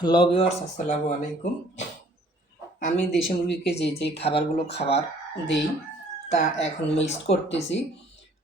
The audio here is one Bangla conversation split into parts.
হ্যালো ভিউয়ার্স আসসালামু আলাইকুম। আমি দেশি মুরগিকে যে যে খাবারগুলো খাবার দিই, তা এখন মিক্সড করতেছি।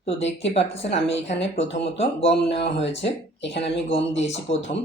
তো দেখতে পারতেছেন, আমি এখানে প্রথমত গম নেওয়া হয়েছে। এখানে আমি গম দিয়েছি প্রথম।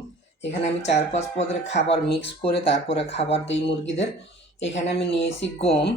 এখানে আমি চার পাঁচ পদের খাবার মিক্স করে তারপরে খাবার দিই মুরগিদের। এখানে আমি নিয়েছি গম।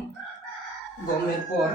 গমের পর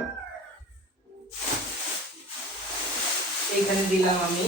এখানে দিলাম আমি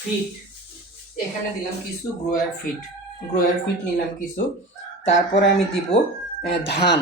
ফিট এখানে দিলাম কিছু গ্রোয়ার ফিট গ্রোয়ার ফিট নিলাম কিছু। তারপরে আমি দিব ধান।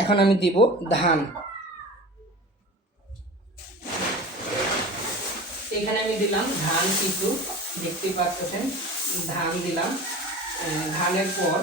এখন আমি দিব ধান। এখানে আমি দিলাম ধান কিছু দেখতে পাচ্ছেন, ধান দিলাম। ধানের পর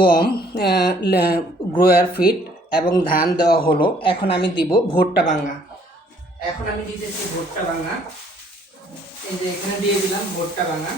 গম গ্রোয়ার ফিট এবং ধান দেওয়া হলো। এখন আমি দিব ভুট্টা ভাঙা। এখন আমি দিতেছি ভুট্টা ভাঙা। এই যে এখানে দিয়ে দিলাম ভুট্টা ভাঙা।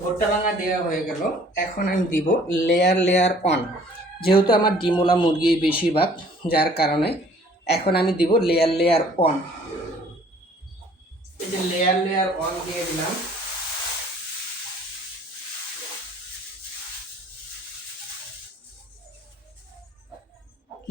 ভুট্টা ভাঙা দেওয়া হয়ে গেল। এখন আমি দিব লেয়ার লেয়ার অন যেহেতু আমার ডিমোলা মুরগি বেশিরভাগ, যার কারণে এখন আমি দিব লেয়ার লেয়ার অন এই যে লেয়ার লেয়ার অন দিয়ে দিলাম।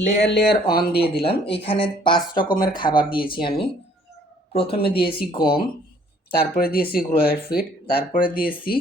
লেয়ার লেয়ার অন দিয়ে দিলাম। এখানে পাঁচ রকমের খাবার দিয়েছি আমি। প্রথমে দিয়েছি গম, তারপরে দিয়েছি গ্রোয়ার ফিট তারপরে দিয়েছি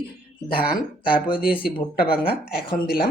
ধান, তারপরে দিয়েছি ভুট্টা ভাঙা, এখন দিলাম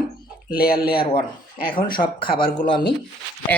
লেয়ার লেয়ার ওয়ান এখন সব খাবারগুলো আমি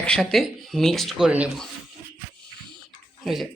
একসাথে মিক্সড করে নেব।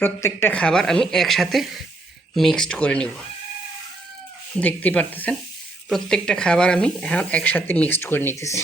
প্রত্যেকটা খাবার আমি একসাথে মিক্সড করে নেব। দেখতে পারতেছেন? প্রত্যেকটা খাবার আমি এখন একসাথে মিক্সড করে নিতেছি।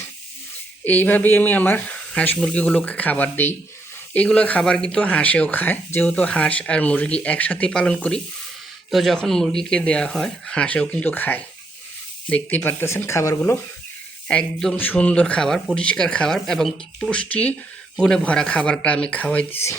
এইভাবেই আমি আমার হাঁস মুরগিগুলোকে খাবার দিই। এগুলো খাবার কিন্তু হাঁসেও খায়। যেহেতু হাঁস আর মুরগি একসাথে পালন করি, তো যখন মুরগিকে দেওয়া হয়, হাঁসেও কিন্তু খায়। দেখতেই পারতেছেন খাবারগুলো। একদম সুন্দর খাবার, পরিষ্কার খাবার এবং পুষ্টি গুণে ভরা খাবারটা আমি খাওয়াই দিছি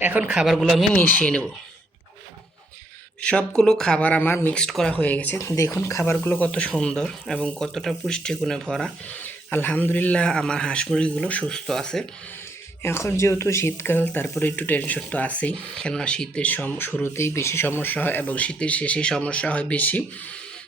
এখন খাবারগুলো আমি মিশিয়ে নেব। সবগুলো খাবার আমার মিক্সড করা হয়ে গেছে। দেখুন খাবারগুলো কত সুন্দর এবং কতটা পুষ্টিগুণে ভরা। আলহামদুলিল্লাহ, আমার হাঁস মুরগিগুলো সুস্থ আছে। এখন যেহেতু শীতকাল, তারপরে একটু টেনশন তো আছেই। কেননা শীতের সম- শুরুতেই বেশি সমস্যা হয় এবং শীতের শেষেই সমস্যা হয় বেশি।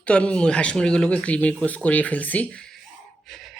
তো আমি হাঁস মুরগিগুলোকে ক্রিমের কোর্স করিয়ে ফেলছি।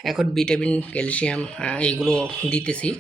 এখন ভিটামিন ক্যালসিয়াম এইগুলো দিতেছি।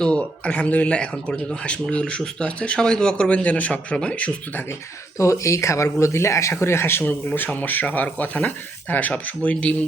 তো আলহামদুলিল্লাহ এখন পর্যন্ত হাঁস মুরগিগুলো সুস্থ আছে। সবাই দোয়া করবেন যেন সব সময় সুস্থ থাকে। তো এই খাবারগুলো দিলে আশা করি হাঁস মুরগিগুলো সমস্যা হওয়ার কথা না। তারা সবসময় ডিম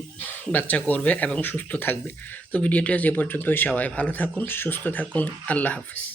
বাচ্চা করবে এবং সুস্থ থাকবে। তো ভিডিওটি যে পর্যন্তই। সবাই ভালো থাকুন, সুস্থ থাকুন। আল্লাহ হাফিজ।